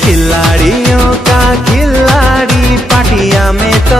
खिलाड़ियों का खिलाड़ी पाटिया में तो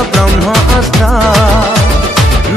अस्त्र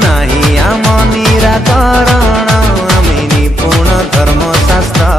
नहीं आम निराकरण आमे निपुण धर्मशास्त्र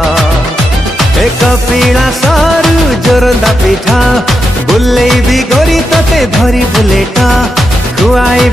एक पिला सारू जोरदा पिठा भी गोरी तते धरी बुलेट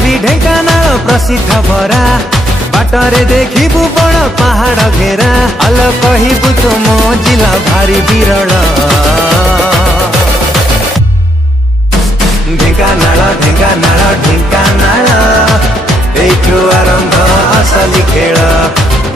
भी ढेकाना प्रसिद्ध बरा बाटरे देखिबु बड पहाड घेरा अल कहिबु तुम जिला भारी बिरड ढेँ ढेङ्गानु आरम्भ आसली खेला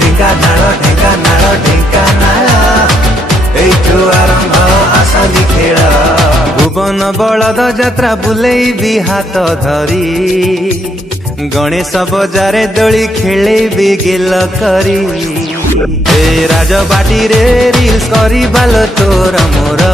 ढेङ ढेङ ढेङ्कना खेला भुवन बलद जात्रा बुलै बि हात धरी गणेश रे रिल्स खेले बाल तोर मोर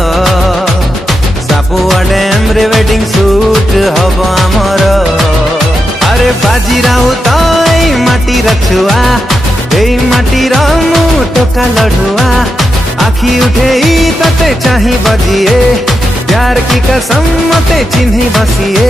वेडिंग सूट अरे बाजी राउत माटी माटी लड़ुआ आखी उठे तते चाह बजिए प्यार की कसम मते चिन्ह बसिए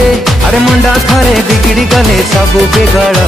अरे मुंडा थरे बिगड़ी गले सब बेगड़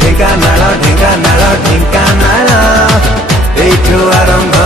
ढेका नाला ढेका नाला ढेका नाला आरंभ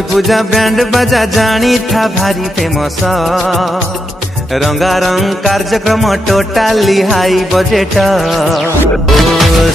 लक्ष्मी पूजा ब्रांड बजा जानी था भारी फेमस रंगारंग कार्यक्रम टोटाली हाई बजेट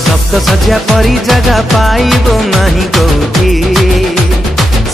सप्त सज्जा परी जगह पाइब नहीं कौटी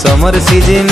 समर सीजन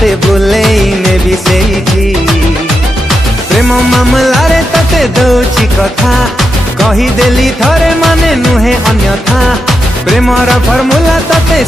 ते बुले ने भी सही थी प्रेम मामलें ते तते दोची कथा कही देली थरे नुहे अन्यथा प्रेम रा फार्मूला तते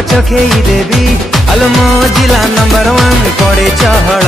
चखेई देवी अलमो जिल्ला नम्बर वान पढे चहड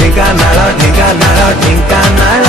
ढिङ्का नाल ढिङ्का नाल ढिङ्का नाल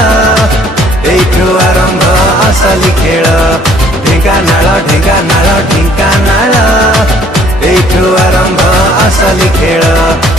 एकरो आरम्भ असली खेल ढिङ्का नाल ढिङ्का नाल ढिङ्का नाल एकरो आरम्भ असली खेल